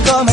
como